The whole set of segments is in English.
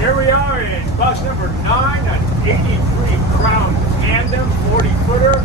Here we are in bus number 9, an 83 Crown Tandem 40 footer,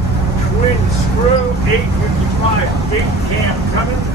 twin screw, 855 big cam Cummins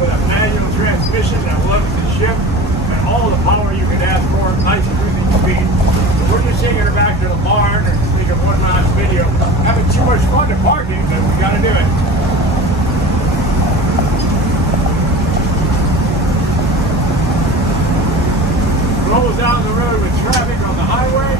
with a manual transmission that loves to shift and all the power you can ask for, nice cruising speed. We're just taking her back to the barn and taking one last video. Having too much fun to parking, but we gotta do it. rolls down the road with traffic on the highway,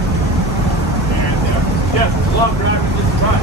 and uh, just love driving this truck.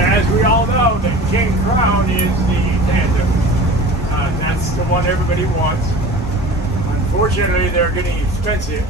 As we all know, the King Crown is the tandem. Uh, that's the one everybody wants. Unfortunately, they're getting expensive.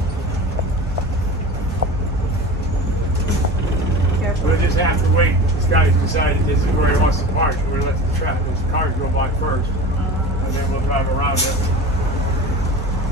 We'll just have to wait. This guy's decided this is where he wants to park. So we're let the traffic, the cars go by first, and then we'll drive around it.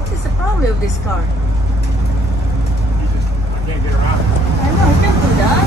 What is the problem with this car? He just, I can't get around it. I know, I can do that.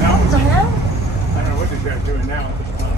Now, What the hell? I don't know what this guy's doing now. Uh,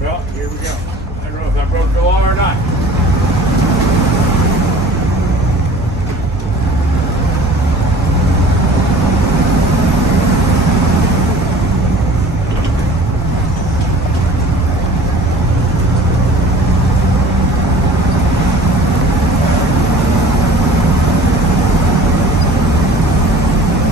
well, here we go. I don't know if I broke the law or not.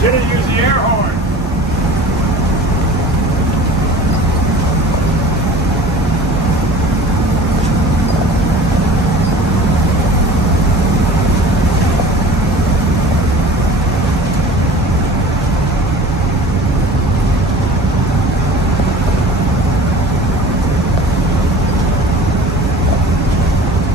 Should have used the air horn.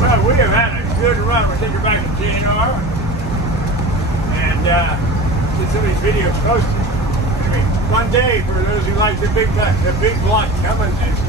Well, we have had a good run. We're taking back to GNR. And uh, get some of these videos posted. Anyway, fun day for those who like the big the big block Cumminses,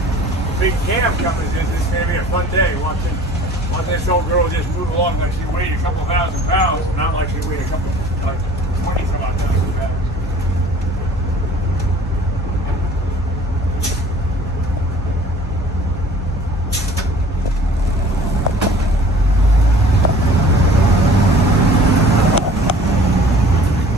the big cam Cumminses. It's going to be a fun day watching, watching this old girl just move along like she weighed a couple thousand pounds, not like she weighed a couple, like 20 some.